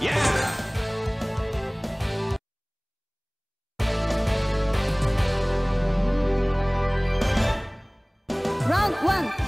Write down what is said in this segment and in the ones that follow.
Yeah! Round one.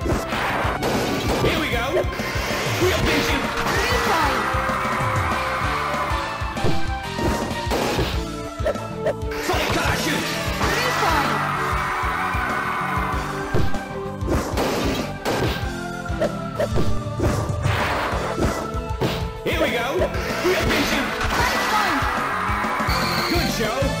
Good show.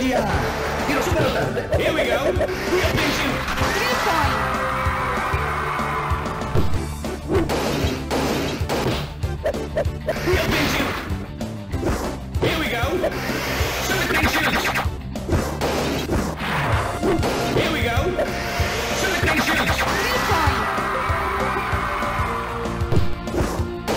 Here we go.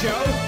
show.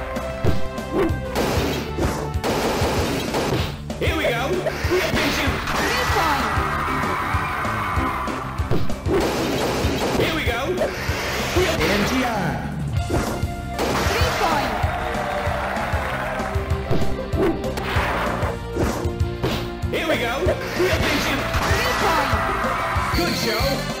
Show.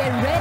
Get ready.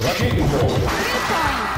Rashid Cole.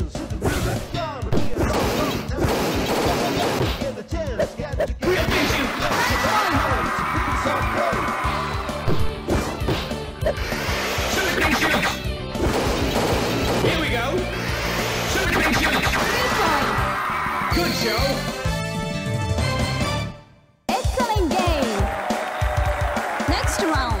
是吗？